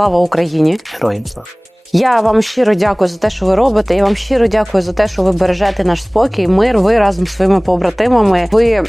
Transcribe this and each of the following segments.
Слава Україні! Героям слава. Я вам щиро дякую за те, що ви робите. Я вам щиро дякую за те, що ви бережете наш спокій, мир. Ви разом з своїми побратимами. Ви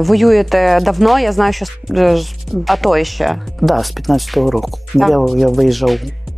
воюєте давно. Я знаю, що з- е, АТО ще. Да, з 15-го року. Так. Я, я виїжджав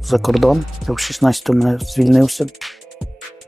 за кордон, я в 16-му мене звільнився.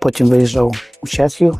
Потім виїжджав у Чехію.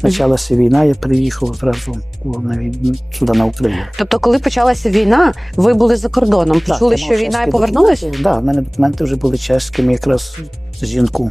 Почалася війна, я приїхав зразу на війну сюди на Україну. Тобто, коли почалася війна, ви були за кордоном. Так, Почули, що війна і повернулись? документи. Да, в мене документи вже були чеські. Ми якраз жінку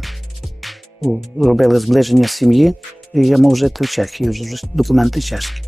робили зближення сім'ї, і я мав жити в Чехії, вже документи чеські.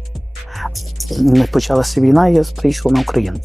Не почалася війна, я приїхав на Україну.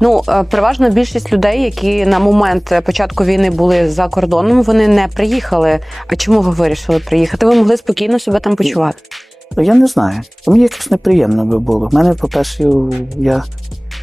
Ну е, переважно більшість людей, які на момент е, початку війни були за кордоном, вони не приїхали. А чому ви вирішили приїхати? Ви могли спокійно себе там почувати? Ну, Я не знаю. Мені якось неприємно би було. У мене, по-перше, я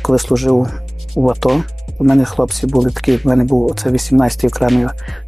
коли служив у АТО, у мене хлопці були такі, в мене був це 18-й окремий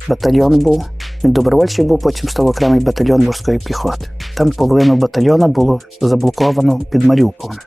батальйон був. Він добровольчий був, потім став окремий батальйон морської піхоти. Там половину батальйона було заблоковано під Маріуполем.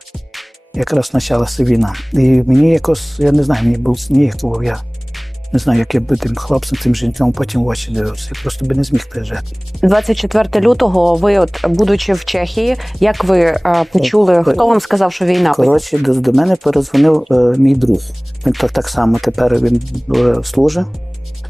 Якраз почалася війна. І мені якось, я не знаю, мені було ніяково. Я не знаю, як я би тим хлопцям, тим жінкам потім в очі дивився. Я просто би не зміг пережити. 24 лютого. Ви, от будучи в Чехії, як ви е, почули? Хто вам сказав, що війна? Коротше, до, до мене перезвонив е, мій друг. Він так, так само тепер він е, служить.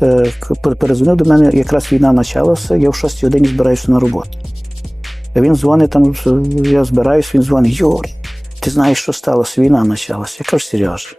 Е, перезвонив до мене, якраз війна почалася, я в 6 годині збираюся на роботу. Він дзвонить там, я збираюсь, він дзвонить, Юр, ти знаєш, що сталося? Війна почалася. Я кажу, Сереж,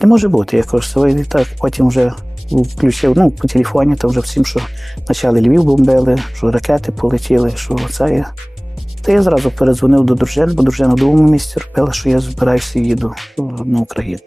не може бути. Я кажу, «Слухай, і так, потім вже включив, ну, по телефоні, там вже всім, що почали Львів бомбили, що ракети полетіли, що це є. Та я зразу перезвонив до дружини, бо дружина в другому місці робила, що я збираюся і їду на Україну.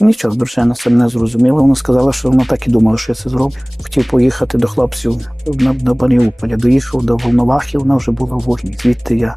Нічого, дружина це мене зрозуміла. Вона сказала, що вона так і думала, що я це зроблю. Хотів поїхати до хлопців на Маріуполя. Доїхав до Волновахи, вона вже була в вогні. Звідти я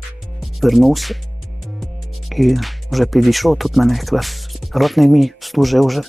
вернувся і вже підійшов. Тут мене якраз ротний мій служив вже.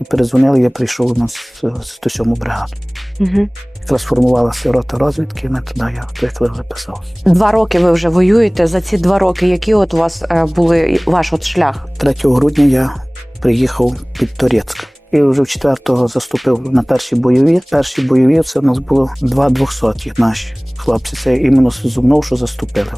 І перезвонили, я прийшов на 107 бригаду. Угу. Якраз формувалася рота розвідки, ми туди я то записався. Два роки ви вже воюєте. За ці два роки, які от у вас е, були ваш от шлях? 3 грудня я приїхав під Торецьк. І вже в 4-го заступив на перші бойові. Перші бойові це в нас було два двохсоті наші хлопці. Це іменно з Зубнов, що заступили.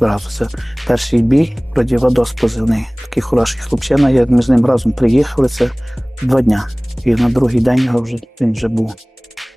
Зразу це перший бій, вроді Вадос позивний. Такий хороший хлопчина. Я- Ми з ним разом приїхали. Це два дня. І на другий день його вже він вже був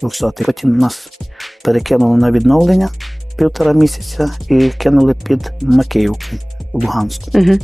200. Потім нас перекинули на відновлення півтора місяця і кинули під Макіївку в Луганську. Угу.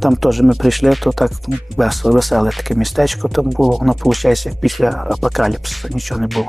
Там теж ми прийшли, то так ну, весело, веселе таке містечко там було. Воно, виходить, як після апокаліпсису нічого не було.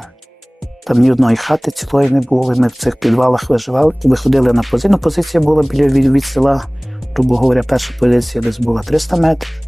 Там ні одної хати цілої не було. Ми в цих підвалах виживали. Виходили на позицію. Ну, позиція була біля від, від села, грубо говоря, перша позиція десь була 300 метрів,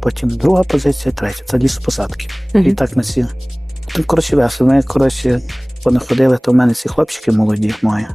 потім друга позиція, третя. Це лісопосадки. І так на ці. Там, коротше, весело. Ми, коротше, понаходили, то в мене ці хлопчики молоді мої.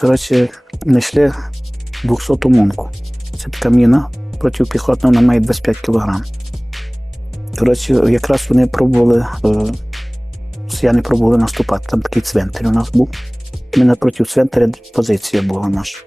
Коротше, знайшли 200 мунку. Це така міна протипіхотна, вона має 25 кг. Коротше, якраз вони пробували, е, росіяни пробували наступати. Там такий цвинтар у нас був. Ми напроти цвинтаря позиція була наша.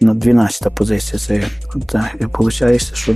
На 12-та позиція. Це, це і виходить, що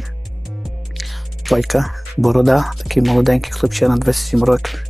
Вайка, борода, такий молоденький хлопчина, 27 років.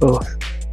О,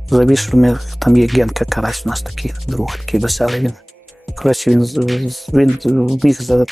за вішрами там є Генка Карась у нас такий друг, такий веселий він. Коротше, він, він міг за,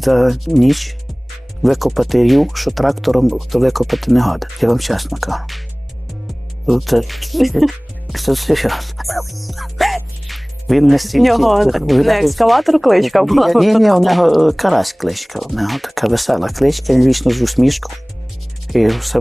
за ніч викопати рів, що трактором то викопати не года. Я вам чесно кажу. Ну, Це, це серйозно. Він не стільки. нього не екскаватор кличка була. ні, ні, у нього е, карась кличка, у нього така весела кличка, він вічно з усмішкою. І все,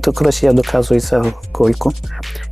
то, коротше, я доказую це кольку.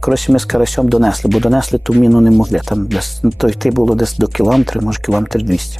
Коротше, ми з карасем донесли, бо донесли ту міну не могли. Там десь ну, то йти було десь до кілометра, може кілометр 200.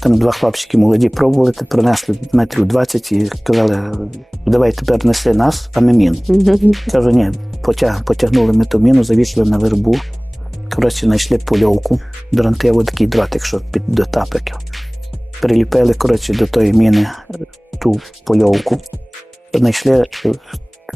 Там два хлопчики молоді пробували, то пронесли метрів 20 і сказали, давай тепер неси нас, а ми міну. Кажу, ні, потяг, потягнули ми ту міну, завісили на вербу. Коротше, знайшли польовку, дрантиво такий дротик, що під до тапиків. Приліпили, коротше, до тої міни ту польовку. Знайшли е,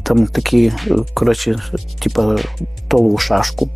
там такі, е, коротше, типа толову шашку.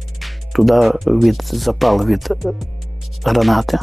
Туди від запал від е, гранати.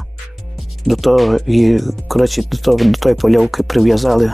До того, і, коротше, до, того, до тої польовки прив'язали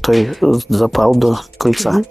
той запал до кольця.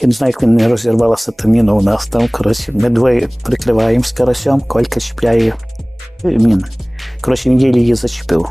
Я не знаю, як він не розірвалася та міна у нас там. Коротше, ми двоє прикриваємо з карасем, колька чіпляє міну. Коротше, він її зачепив.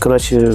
Коротше,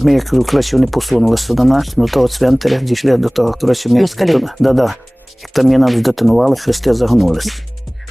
ми як коротше, вони посунулися до нас, до того цвинтаря, дійшли до того. Коротше, ми, Москалі. да, да. Як там міна здетонувала, хрести загнулися.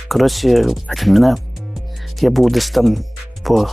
Коротше, мене я був десь там по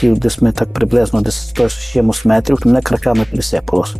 ті, десь ми так приблизно десь 100 чимось метрів, мене краками присипалося.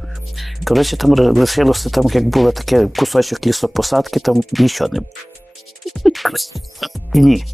Коротше, там лишилося, там, як було таке кусочок лісопосадки, там нічого не було. Ні.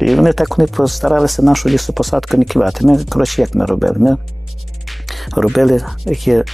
І вони так вони постаралися нашу лісопосадку не кивати. Ми, коротше, як ми робили? Ми робили такі е,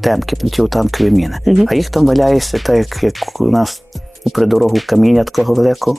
темки, противотанкові міни. Мгм. А їх там валяється, так як, як у нас при дорогу каміння такого великого,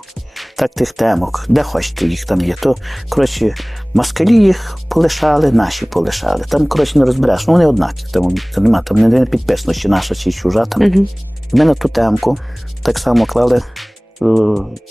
так тих темок. Де хочете їх там є. То, коротше, москалі їх полишали, наші полишали. Там, коротше, не розбереш. Ну, вони однакі. Там, там нема, там не підписано, чи наша, чи чужа. Там. Мгм. Ми на ту темку так само клали,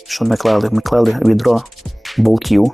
що ми клали? Ми клали відро болтів,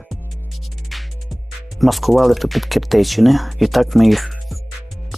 маскували то під киртичини, і так ми їх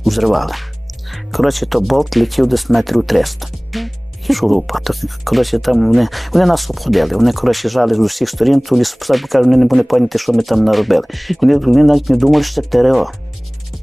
взривали. Коротше, то болт летів десь метрів 300. Шурупа. То, коротше, там вони, вони нас обходили. Вони, коротше, жали з усіх сторін, ту лісопосадку, кажуть, вони не були поняти, що ми там наробили. Вони, вони навіть не думали, що це ТРО.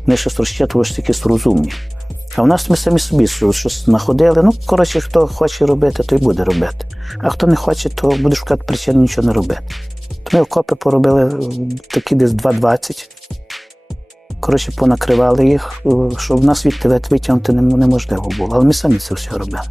Вони щось розчитували, що якісь розумні. А в нас ми самі собі щось знаходили. Ну, коротше, хто хоче робити, той буде робити. А хто не хоче, то буде шукати причин нічого не робити. То ми окопи поробили такі десь 2,20. Коротше, понакривали їх, е, щоб нас від витягнути неможливо було. Але ми самі це все робили.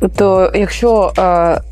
Тобто, якщо е,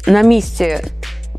на місці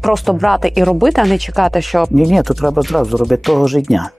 просто брати і робити, а не чекати, що Ні, ні, то треба зразу робити того ж дня.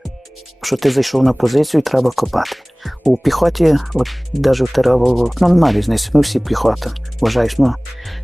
Що ти зайшов на позицію, треба копати. У піхоті, от навіть в ТРО, ну немає різниці, ми всі піхота. Вважаєш, ну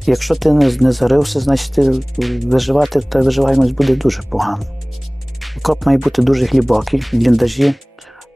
якщо ти не, не зарився, значить ти виживати, та виживаємось буде дуже погано. Коп має бути дуже глибокий, бліндажі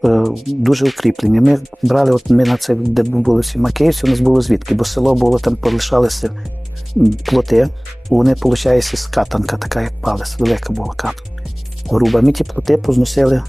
е, дуже укріплені. Ми брали, от ми на це, де були всі макеївці, у нас було звідки, бо село було там полишалися плоти. Вони, виходить, з катанка, така як палець, велика була катанка. Груба. Ми ті плоти позносили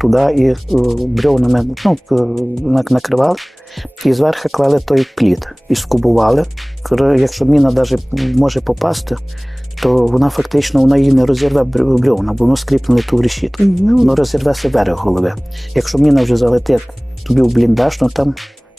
туди і е, бревнами ну, накривали, і зверху клали той плід і скубували. Якщо міна навіть може попасти, то вона фактично вона її не розірве бр- бревна, бо воно скріплене ту решітку. Воно розірвеся берег голови. Якщо міна вже залетить тобі в бліндаж, ну там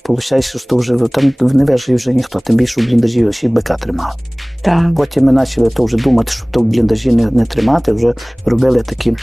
виходить, що вже там не вижив вже ніхто, тим більше в бліндажі ще бика тримав. так. Потім ми почали то вже думати, щоб то в бліндажі не, не тримати, вже робили такі,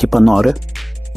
типа нори,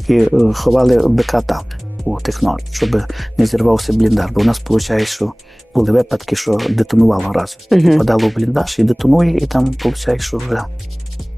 і е, ховали бика там у тих нор, щоб не зірвався бліндаж. Бо у нас виходить, що були випадки, що детонувало раз. Мгм. Попадало в бліндаж і детонує, і там виходить, що вже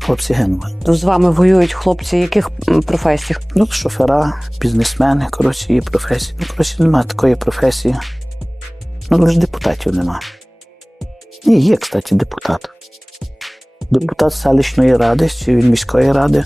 хлопці гинули. з вами воюють хлопці, яких професій? Ну, шофера, бізнесмени, коротше, є професії. Ну, коротше, немає такої професії. Ну, лише депутатів нема. Ні, є, кстати, депутат. Депутат селищної ради чи він міської ради.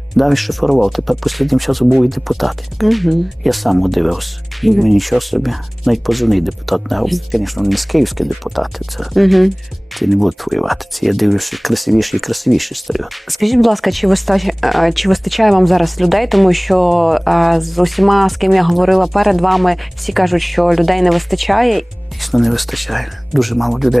Да, він шоферував. Тепер останнім часом був і депутат. Угу. Я сам удивився. І Мгм. нічого собі. Навіть позивний депутат не Звісно, не з київські депутати. Це Угу. ті не будуть воювати. Ці я дивлюся, красивіші і красивіші стають. Скажіть, будь ласка, чи вистачає, чи вистачає вам зараз людей? Тому що з усіма, з ким я говорила перед вами, всі кажуть, що людей не вистачає. дійсно не вистачає. Дуже мало людей.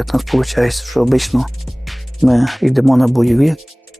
У нас виходить, що обично ми йдемо на бойові.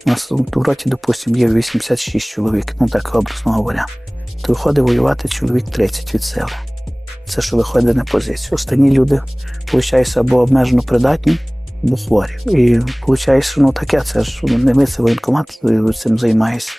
У нас в роті, допустимо, є 86 чоловік, ну так образно говоря. То виходить воювати чоловік 30 від сили. Це що виходить на позицію. Останні люди, виходить, або обмежено придатні, або хворі. І виходить, ну таке, це ж не ми, це воєнкомат е, цим займається.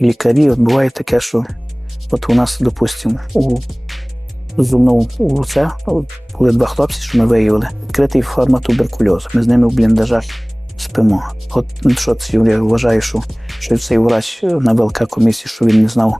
Лікарі, от буває таке, що от у нас, допустимо, у зумнув у це. Були два хлопці, що ми виявили. Відкритий форма туберкульозу. Ми з ними в бліндажах спимо. От ну, що це я вважаю, що, що цей врач на ВЛК комісії, що він не знав,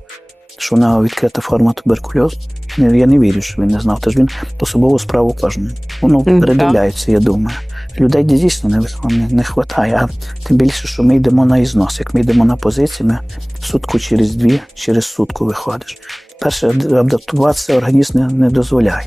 що вона відкрита форма туберкульозу. Я я не вірю, що він не знав. Тож він особову справу кожному. Воно передивляється, я думаю. Людей дійсно не, не, не вистачає. А тим більше, що ми йдемо на ізнос. Як ми йдемо на позиції, ми сутку через дві, через сутку виходиш. Перше, адаптуватися організм не, не дозволяє.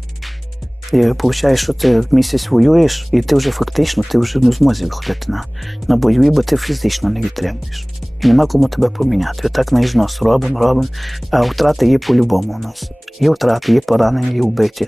І виходить, що ти місяць воюєш, і ти вже фактично ти вже не в змозі виходити на, на бойові, бо ти фізично не відтримуєш. І нема кому тебе поміняти. Так на ізнос робимо, робимо. А втрати є по-любому у нас. Є втрати, є поранені, є вбиті.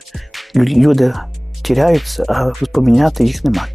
Люди тіряються, а поміняти їх нема.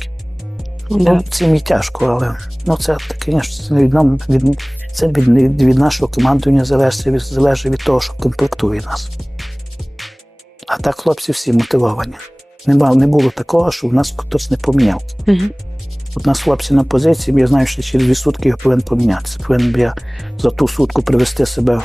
Да. Ну, цим і тяжко, але ну це звісно, це від нам від це від, від нашого командування залежить від залежить від того, що комплектує нас. А так хлопці всі мотивовані. Нема, не було такого, що в нас хтось не поміняв. Мгм. От нас хлопці на позиції, я знаю, що через дві сутки я повинен помінятися. Повинен я за ту сутку привести себе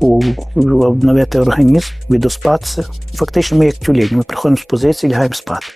у обновити організм, відоспатися. Фактично, ми як тюлені. Ми приходимо з позиції, лягаємо спати.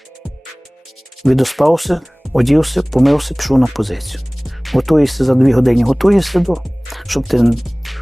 Відоспався, одівся, помився, пішов на позицію. Готуєшся за дві години, готуєшся до, щоб ти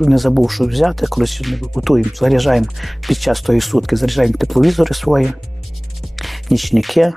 не забув, що взяти. Коротше, готуємо, заряджаємо під час тої сутки, заряджаємо тепловізори свої, нічники,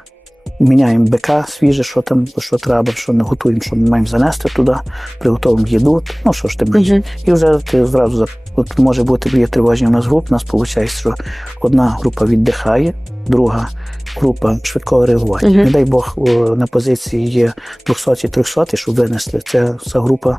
міняємо БК свіже, що там, що треба, що не готуємо, що ми маємо занести туди, приготуємо їду. Ну що ж ти маєш? Мгм. І вже ти зразу от може бути є тривожні у нас груп. У нас виходить, що одна група віддихає, друга група швидкого реагування. Мгм. Не дай Бог на позиції є 200 300 щоб винесли. Це ця група,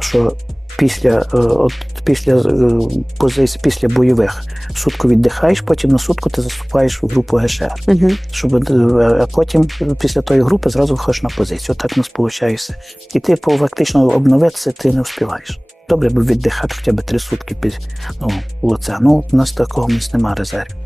що після, е, от, після е, позицій, після бойових сутку віддихаєш, потім на сутку ти заступаєш в групу ГШР. Мгм. Щоб, е, а потім після тої групи зразу виходиш на позицію. Так у нас виходить. І ти по фактично обновитися ти не вспіваєш. Добре би віддихати хоча б три сутки під ну, лице. Ну, у нас такого місць немає резервів.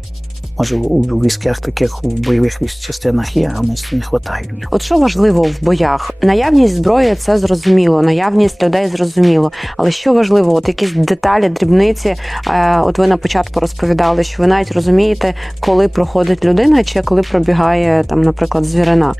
Може, у, військах таких у бойових частинах є, а в нас не вистачає. От що важливо в боях? Наявність зброї це зрозуміло, наявність людей зрозуміло. Але що важливо, от якісь деталі, дрібниці. Е, от ви на початку розповідали, що ви навіть розумієте, коли проходить людина, чи коли пробігає там, наприклад, звірина.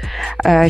Е,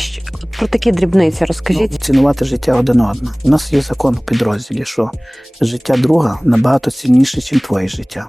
про такі дрібниці розкажіть. Ну, цінувати життя один одного. У нас є закон у підрозділі, що життя друга набагато цінніше, ніж твоє життя.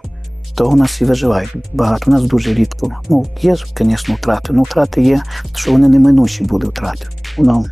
Того у нас і виживають багато. У нас дуже рідко. Ну, є, звісно, втрати. Ну, втрати є, що вони неминучі були втрати. Ну,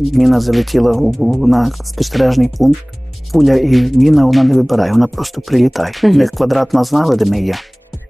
міна залетіла у- у- на спостережний пункт. Пуля і міна вона не вибирає, вона просто прилітає. Мгм. Ми квадрат нас знали, де ми є,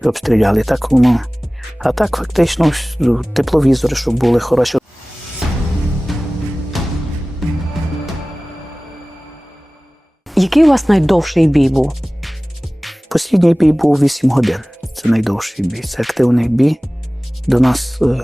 і обстріляли. Так воно. А так, фактично, тепловізори, щоб були хороші. Який у вас найдовший бій був? Послідній бій був 8 годин. Це найдовший бій. Це активний бій. До нас е,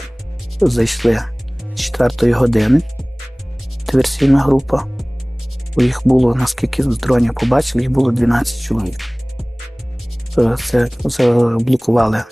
зайшли з 4 години. Диверсійна група. Їх було, наскільки з дронів побачили, їх було 12 чоловік. Це заблокували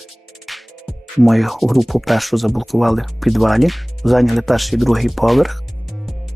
мою групу першу заблокували в підвалі, зайняли перший і другий поверх.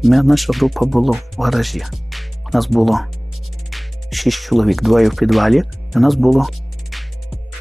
Ми, наша група була в гаражі. У нас було 6 чоловік, двоє в підвалі. І у нас було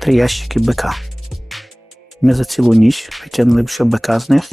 три ящики БК. Ми за цілу ніч витягнули все БК з них.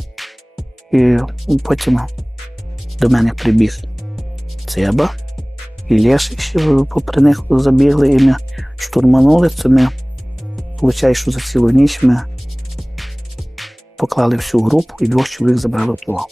І потім до мене прибіг Цеба і Лєш ще попри них забігли, і ми штурманули. Це ми, виходить, що за цілу ніч ми поклали всю групу і двох чоловік забрали в полон.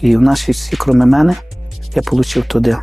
І в нашій всі, крім мене, я отримав туди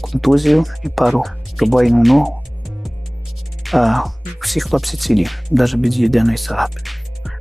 контузію і пару пробоїну ногу. А всі хлопці цілі, навіть без єдиної царапини.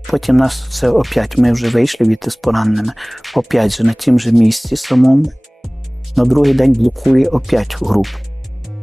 Потім нас це опять, ми вже вийшли від з пораненими, опять же на тім же місці самому. На другий день блокує опять групу.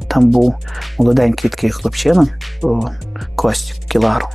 Там був молоденький такий хлопчина, о, Кость Кілару.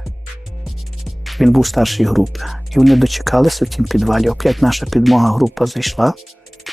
Він був старшої групи. І вони дочекалися в тім підвалі. Опять наша підмога група зайшла,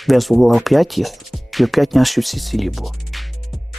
визволила п'ять їх, і опять наші всі цілі були.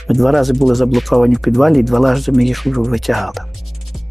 Ми два рази були заблоковані в підвалі, і два рази ми їх витягали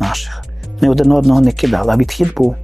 наших. Ми один одного не кидали, а відхід був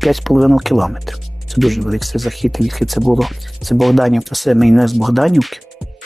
5,5 кілометрів. Це дуже великий захід. Відхід це було це Богданівка, це ми з Богданівки,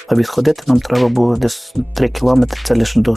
а відходити нам треба було десь 3 кілометри, це лише до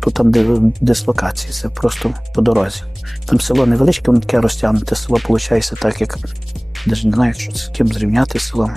тут, там, де дислокації, це просто по дорозі. Там село невеличке, воно таке розтягнуте село, виходить так, як навіть не знаю, що з ким зрівняти селом.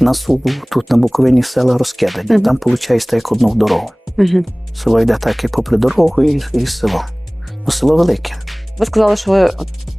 Нас тут на Буковині села розкидані, Мгм. там виходить так, як одну дорогу. Угу. Село йде так і попри дорогу, і, і село. Ну, село велике. Ви сказали, що ви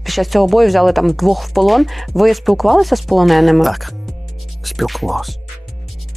під час цього бою взяли там двох в полон. Ви спілкувалися з полоненими? Так, спілкувався.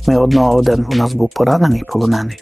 Ми одного один у нас був поранений, полонений.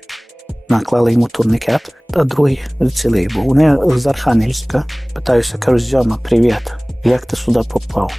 наклали йому турнікет, а другий цілий був. Вони з Архангельська. Питаюся, кажу, Зьома, привіт, як ти сюди попав?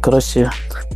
Коротше,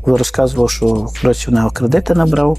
розказував, що коротше, в нього кредити набрав,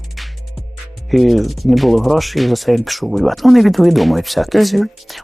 і не було грошей, і за це він пішов воювати. Ну, вони від- видумують всяке. це.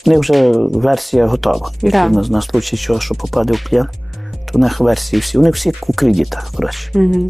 У них вже версія готова. Якщо на, на случай чого, що попаде в плен, то у них версії всі. Вони всі у кредитах, коротше. Мгм.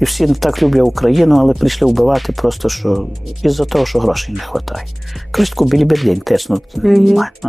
І всі так люблять Україну, але прийшли вбивати просто що із-за того, що грошей не вистачає. Білібердень теж ну, Мгм. немає. А.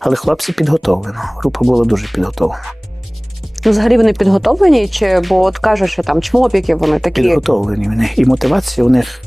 Але хлопці підготовлені. Група була дуже підготовлена. Ну, взагалі вони підготовлені, чи бо от кажуть, що там чмопіки, вони такі. Підготовлені вони. І мотивація у них,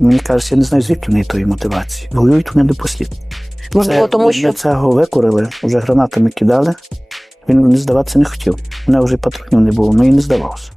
мені кажеться, я не знаю, звідки в неї тої мотивації. Воюють вони до послід. Можливо, тому Ми що цього викурили, вже гранатами кидали. Він не здаватися не хотів. У мене вже патронів не було, ну і не здавався.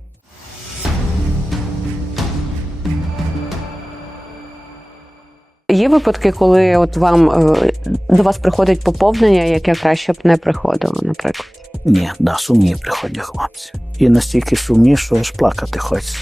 Є випадки, коли от вам е, до вас приходить поповнення, яке краще б не приходило, наприклад. Ні, да, сумні приходять хлопці. І настільки сумні, що аж плакати хочеться.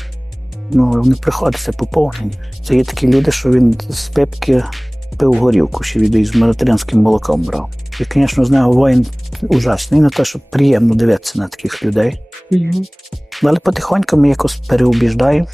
Ну, вони приходять, це поповнені. Це є такі люди, що він з пепки пив горілку, ще від з материнським молоком брав. І, звісно, з нього воїн ужасний, не те, що приємно дивитися на таких людей. Але потихоньку ми якось переубіждаємо.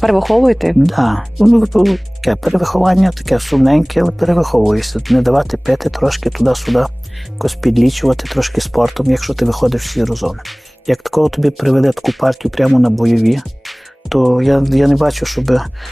Перевиховуєте? Да. Ну, таке перевиховання, таке сумненьке, але перевиховуєшся. Не давати пити трошки туди-сюди, якось підлічувати трошки спортом, якщо ти виходиш в сіру зону. Як такого тобі привели таку партію прямо на бойові, то я, я не бачу, щоб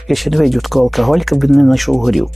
я ще не видів такого алкоголька, він не знайшов горів.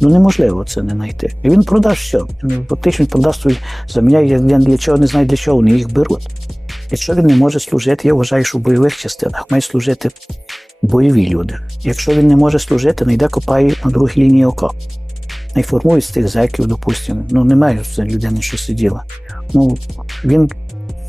Ну неможливо це не знайти. І він продасть все. Фактично він продасть свої заміняє. Я для чого не знаю, для чого вони їх беруть. Якщо він не може служити, я вважаю, що в бойових частинах мають служити бойові люди. Якщо він не може служити, не йде копає на другій лінії окоп. Не формують з тих зеків, допустимо. Ну, немає людини, що сиділа. Ну, він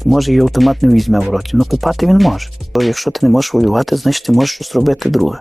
може і автомат не візьме в роті. Ну, копати він може. Бо якщо ти не можеш воювати, значить ти можеш щось робити друге.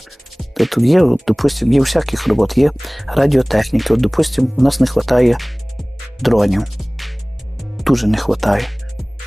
То тут є, допустимо, є всяких робот, є радіотехніки. От, допустимо, у нас не вистачає дронів. Дуже не вистачає.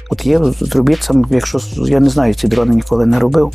От є, зробіть сам, якщо я не знаю, ці дрони ніколи не робив,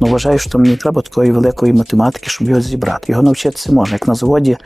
але вважаю, що там не треба такої великої математики, щоб його зібрати. Його навчитися можна. Як на заводі,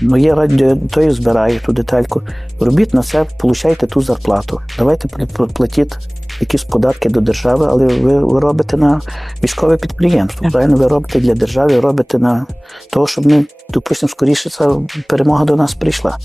ну є радіо, той збирає ту детальку. Робіть на це, получайте ту зарплату. Давайте пл- пл- платіть якісь податки до держави, але ви, ви робите на військове підприємство. Правильно, ви робите для держави, робите на того, щоб ми, допустимо, скоріше ця перемога до нас прийшла.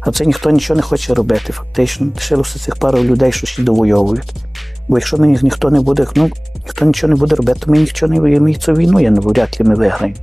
А це ніхто нічого не хоче робити. Фактично, лишилося цих пару людей, що ще довойовують. Бо якщо них ніхто не буде, ну ніхто нічого не буде робити, ми нічого не. Ми цю війну я не вряд ли ми виграємо.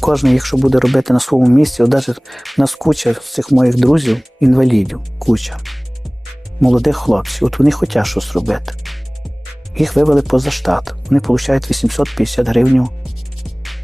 Кожен, якщо буде робити на своєму місці, от навіть нас куча цих моїх друзів, інвалідів, куча молодих хлопців, от вони хочуть щось робити. Їх вивели поза штат. Вони отримують 850 гривень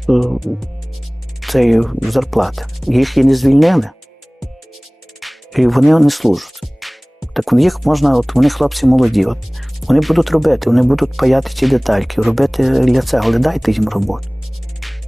е, цієї зарплати. Їх і не звільнили, і вони не служать. Так у їх можна, от вони хлопці молоді, от вони будуть робити, вони будуть паяти ці детальки, робити для цього, але дайте їм роботу.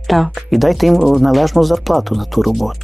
Так. І дайте їм належну зарплату за ту роботу.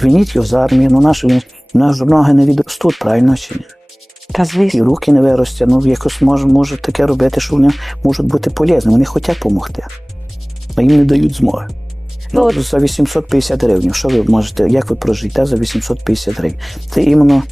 Звільніть його з армії, ну наші він наш ноги не відростуть, правильно чи ні? Та І руки не виростять. Ну якось може, можуть таке робити, що вони можуть бути полезними. Вони хочуть допомогти, а їм не дають змоги. Ну, Ну, за 850 гривень. Що ви можете, як ви прожиєте за 850 гривень? Це іменно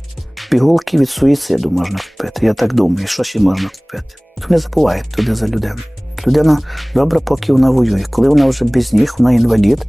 пігулки від суїциду можна купити. Я так думаю, що ще можна купити. Не забувайте туди за людину. Людина добра, поки вона воює. Коли вона вже без ніг, вона інвалід,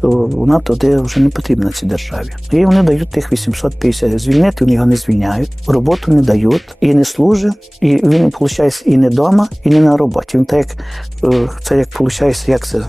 то вона туди вже не потрібна цій державі. І вони дають тих 850. Звільнити вони його не звільняють, роботу не дають і не служить. І він, виходить, і не вдома, і не на роботі. Він так як е, це як виходить, як це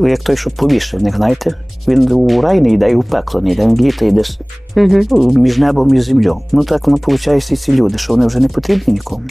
як той, що повішений, знаєте, він у рай не йде і у пекло не йде, він літає десь Угу. ну, між небом і землею. Ну так воно виходить і ці люди, що вони вже не потрібні нікому.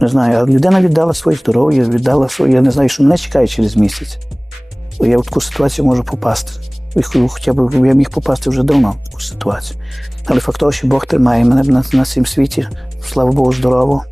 Не знаю, а людина віддала своє здоров'я, віддала своє. Я не знаю, що мене чекає через місяць. Я в таку ситуацію можу попасти. Хоча б я міг попасти вже давно в таку ситуацію. Але факт того, що Бог тримає мене на, на цьому світі, слава Богу, здорово.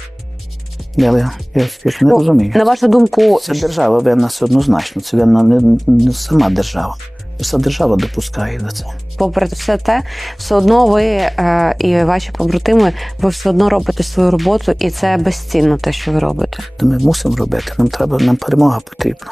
Але я, я, я не Ну, розумію. На вашу думку, Це держава винна це однозначно. Це винна не, не сама держава. Вся держава допускає до цього. попри все те, все одно ви е, і ваші побратими, ви все одно робите свою роботу, і це безцінно те, що ви робите. То ми мусимо робити. Нам треба, нам перемога потрібна.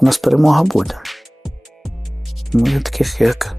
У нас перемога буде. Ну, таких, як,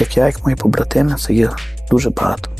як я, як мої побратими, це є дуже багато.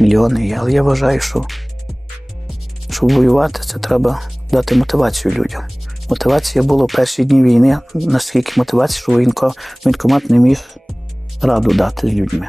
Мільйони є. Але я вважаю, що щоб воювати, це треба дати мотивацію людям. Мотивація була в перші дні війни, наскільки мотивація, що воєнко, воєнкомат не міг раду дати з людьми.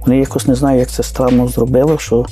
Вони якось не знаю, як це странно зробило, що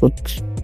от,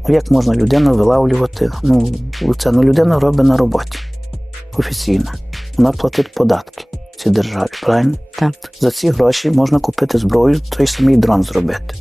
ну, як можна людину вилавлювати. Ну, це ну, людина робить на роботі офіційно. Вона платить податки цій державі, правильно? Так. За ці гроші можна купити зброю, той самий дрон зробити.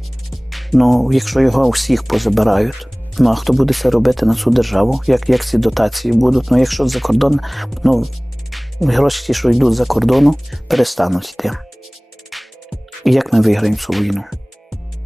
Ну, якщо його всіх позабирають, ну а хто буде це робити на цю державу? Як, як ці дотації будуть? Ну, якщо за кордон, ну гроші ті, що йдуть за кордону, перестануть йти. І як ми виграємо цю війну?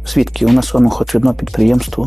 Звідки у нас воно хоч одне підприємство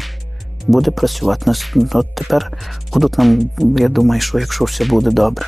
буде працювати? Нас, ну, от тепер будуть нам, я думаю, що якщо все буде добре,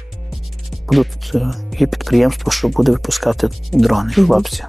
будуть е, є підприємство, що буде випускати дрони, хлопці.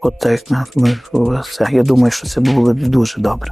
От так це. Я думаю, що це було б дуже добре.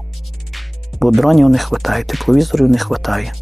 Бо дронів не вистачає, тепловізорів не вистачає,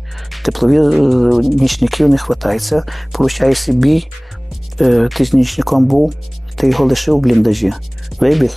теплові е, нічників не вистачає. Це виходить бій. Е, ти з нічником був, ти його лишив в бліндажі. Вибіг,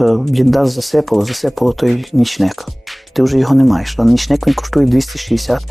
е, бліндаж засипало, засипало той нічник. Ти вже його не маєш. А нічник він коштує 260,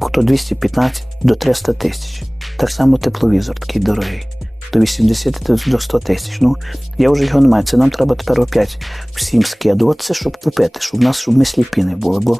хто 215 до 300 тисяч. Так само тепловізор такий дорогий. До 80 до 100 тисяч. Ну, я вже його не маю. Це нам треба тепер опять всім скидувати, це, щоб купити, щоб нас, щоб ми сліпі не були. Бо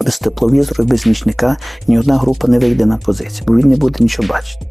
без тепловізору, без нічника ні одна група не вийде на позицію, бо він не буде нічого бачити.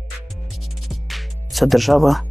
Ця держава,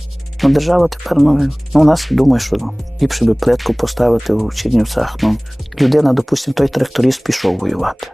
ну держава тепер, ну, ну у нас думаю, що ліпше би плитку поставити в Чернівцях. Ну, людина, допустимо, той тракторист пішов воювати.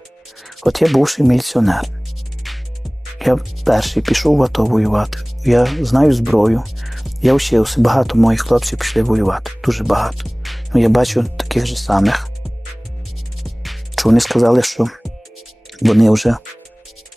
От я бувший міліціонер. Я перший пішов в АТО воювати. Я знаю зброю. Я вчився, багато моїх хлопців пішли воювати. Дуже багато. Ну, я бачу таких же самих. Що вони сказали, що вони вже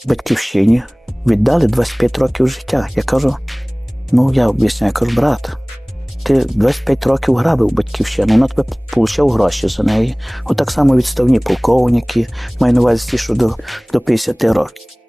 батьківщині віддали 25 років життя. Я кажу, ну я об'ясняю, я кажу, брат, ти 25 років грабив батьківщину, вона тебе получав гроші за неї. Отак само відставні полковники, маю на увазі що до, до 50 років.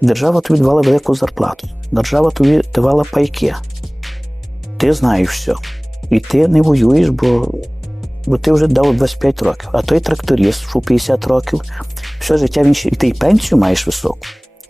Держава тобі давала велику зарплату. Держава тобі давала пайки. Ти знаєш все. І ти не воюєш, бо, бо ти вже дав 25 років. А той тракторист, що 50 років, все життя він ще і ти і пенсію маєш високу.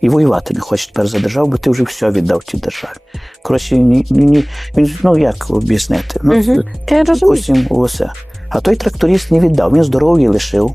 І воювати не хочеш тепер за державу, бо ти вже все віддав тій державі. Коротше, ні, ні, він, ну як об'яснити? Ну, Мгм. Я розумію. Усе. А той тракторист не віддав, він здоров'я лишив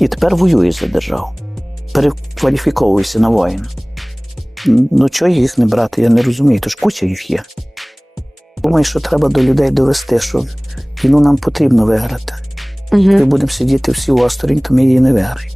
і тепер воює за державу. Перекваліфіковується на воїна. Ну, чого їх не брати, я не розумію, тож куча їх є. Думаю, що треба до людей довести, що війну нам потрібно виграти. Ми Угу. будемо сидіти всі осторонь, то ми її не виграємо.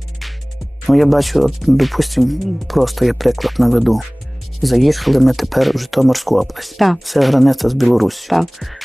Ну, я бачу, от, допустимо, просто я приклад наведу. Заїхали ми тепер в Житомирську область. Так. Це границя з Білоруссю. Так.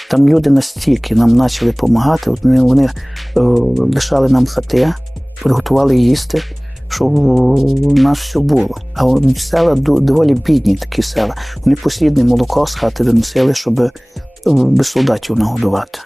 Там люди настільки нам почали допомагати, вони, вони е, лишали нам хати, приготували їсти, щоб у нас все було. А села доволі бідні такі села. Вони послідне молоко з хати виносили, щоб е, без солдатів нагодувати.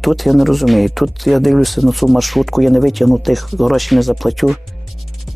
Тут я не розумію. Тут я дивлюся на цю маршрутку, я не витягну тих грошей не заплатю.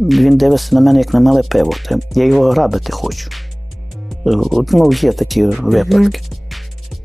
Він дивиться на мене, як на мале пиво. Я його грабити хочу. Е, От, ну, є такі випадки.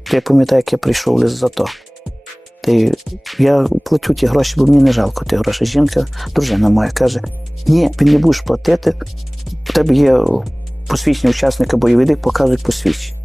То я пам'ятаю, як я прийшов лист за то. Й я платю ті гроші, бо мені не жалко ті гроші. Жінка, дружина моя, каже: ні, ти не будеш платити, у тебе є посвідчення учасника бойових показують посвідчення.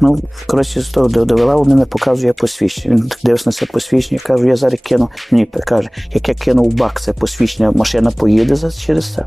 Ну, коротше, з того довела, вона не показує посвідчення. Він дивиться на це посвідчення, кажу, я зараз кину. Мені каже, як я кину в бак це посвідчення, машина поїде через це.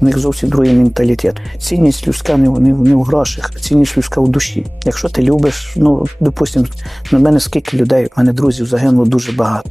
У них зовсім другий менталітет. Цінність людська не, в- не, в- в грошах, а цінність людська в душі. Якщо ти любиш, ну, допустимо, на мене скільки людей, у мене друзів загинуло дуже багато.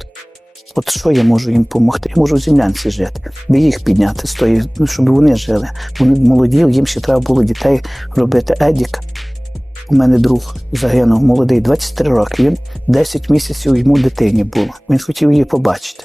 От що я можу їм допомогти? Я можу в землянці жити, би їх підняти з тої, ну, щоб вони жили. Вони молоді, їм ще треба було дітей робити. Едік, у мене друг загинув, молодий, 23 роки. Він 10 місяців йому дитині було. Він хотів її побачити.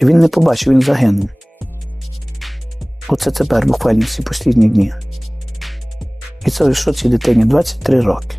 І він не побачив, він загинув. Оце тепер буквально ці останні дні. І це що цій дитині? 23 роки.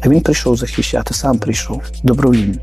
А він прийшов захищати, сам прийшов добровільно.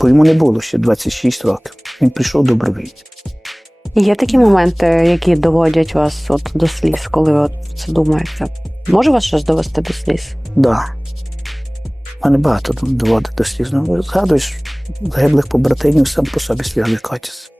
Бо йому не було ще 26 років. Він прийшов добровільно. Є такі моменти, які доводять вас от до сліз, коли ви от це думаєте? Може вас щось довести до сліз? Да. У мене багато доводить до сліз. Ну, згадуєш загиблих побратимів сам по собі сльози котяться.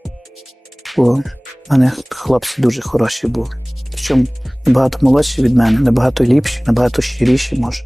Бо в мене хлопці дуже хороші були. Причому набагато молодші від мене, набагато ліпші, набагато щиріші, може.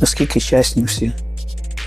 Наскільки чесні всі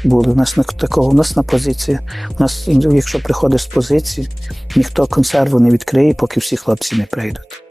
були. У нас на такого, у нас на позиції. У нас, якщо приходиш з позиції, ніхто консерву не відкриє, поки всі хлопці не прийдуть.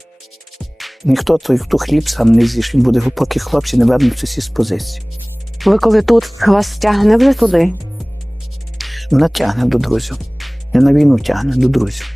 Ніхто той, хто хліб сам не з'їш, він буде, поки хлопці не вернуться всі з позиції. Ви коли тут вас тягне вже туди? Вона тягне до друзів. Не на війну тягне до друзів.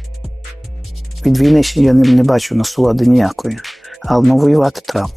Від війни ще я не, не бачу насолоди ніякої. Але ну, воювати треба.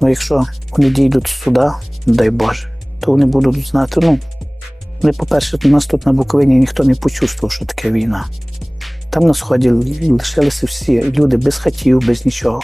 Ну, якщо вони дійдуть сюди, дай Боже, то вони будуть знати. Ну, вони, по-перше, у нас тут на Буковині ніхто не почувствував, що таке війна. Там на сході лишилися всі люди без хатів, без нічого.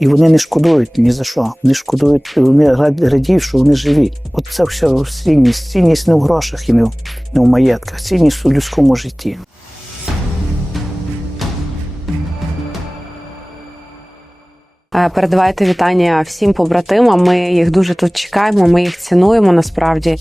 І вони не шкодують ні за що. Вони шкодують, вони рад- радіють, що вони живі. От це все цінність. Цінність не в грошах і не в, не в маєтках, цінність у людському житті. Передавайте вітання всім побратимам. Ми їх дуже тут чекаємо. Ми їх цінуємо насправді.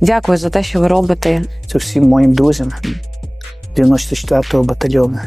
Дякую за те, що ви робите. Це всім моїм друзям 94-го батальйону.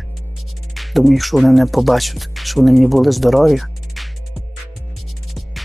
Думаю, якщо вони мене побачать, що вони мені були здорові.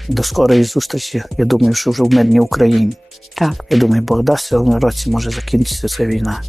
До скорої зустрічі. Я думаю, що вже в мирній Україні. Так, Я думаю, Бог дасть, в цьому році може закінчитися ця війна.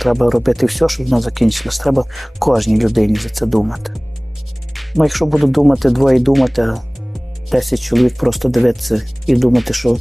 Треба робити все, щоб вона закінчилась. Треба кожній людині за це думати. Ну, якщо буду думати, двоє думати, а 10 чоловік просто дивитися і думати, що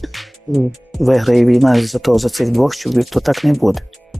виграє війна за того, за цих двох чоловік, то так не буде.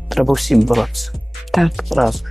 Треба всім боротися. так. Разом.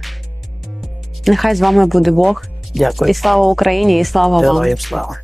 Нехай з вами буде Бог. Дякую. І слава Україні, і слава вам. Героям слава.